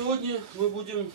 Сегодня мы будем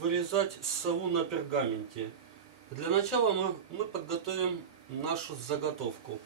вырезать сову на пергаменте. Для начала мы, мы подготовим нашу заготовку.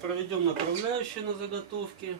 Проведем направляющие на заготовке.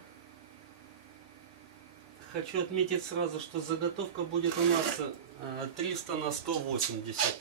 Хочу отметить сразу, что заготовка будет у нас 300 на 180.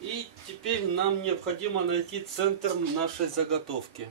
И теперь нам необходимо найти центр нашей заготовки.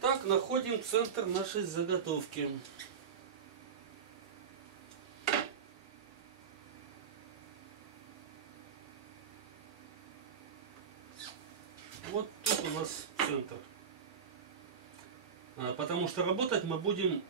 Так, находим центр нашей заготовки. Вот тут у нас центр. А, потому что работать мы будем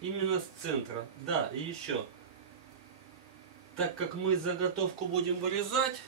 именно с центра. Да, и еще. Так как мы заготовку будем вырезать,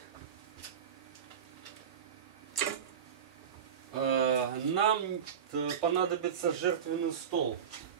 нам э, понадобится жертвенный стол.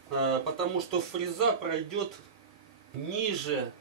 А, потому что фреза пройдет ниже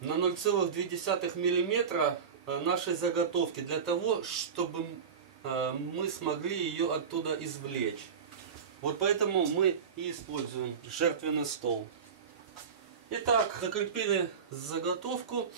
на 0,2 миллиметра нашей заготовки для того, чтобы мы смогли ее оттуда извлечь. Вот поэтому мы и используем жертвенный стол. Итак, закрепили заготовку.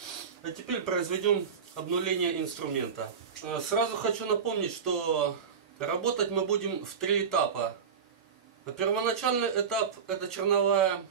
А теперь произведем обнуление инструмента. Э, сразу хочу напомнить, что работать мы будем в три этапа. Первоначальный этап это черновая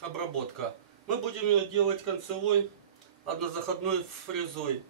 обработка. Мы будем ее делать концевой однозаходной фрезой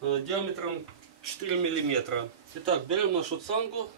э, диаметром 4 миллиметра. Итак, берем нашу цангу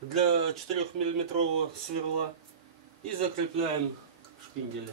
для 4 миллиметрового сверла и закрепляем шпинделя.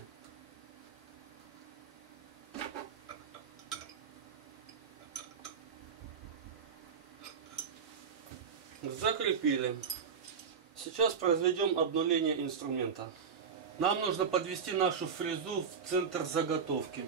Закрепили. Сейчас произведем обнуление инструмента. Нам нужно подвести нашу фрезу в центр заготовки.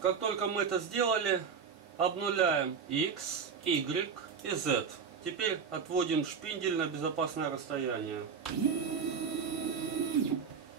Как только мы это сделали, обнуляем X, Y и Z. Теперь отводим шпиндель на безопасное расстояние.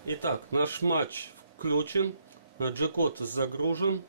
Итак, наш матч включен, джекот загружен,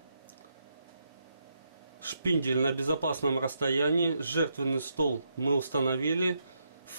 шпиндель на безопасном расстоянии, жертвенный стол мы установили,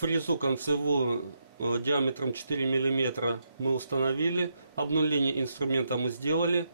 фрезу концевую э, диаметром 4 мм мы установили, обнуление инструмента мы сделали,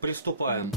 Приступаем.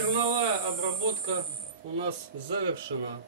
Обработка у нас завершена.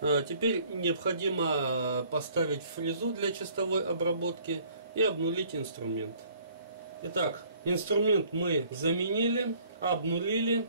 А, теперь необходимо поставить фрезу для чистовой обработки и обнулить инструмент. Итак, инструмент мы заменили, обнулили.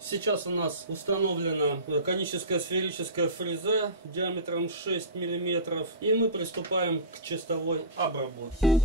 Сейчас у нас установлена коническая сферическая фреза диаметром 6 мм. И мы приступаем к чистовой обработке.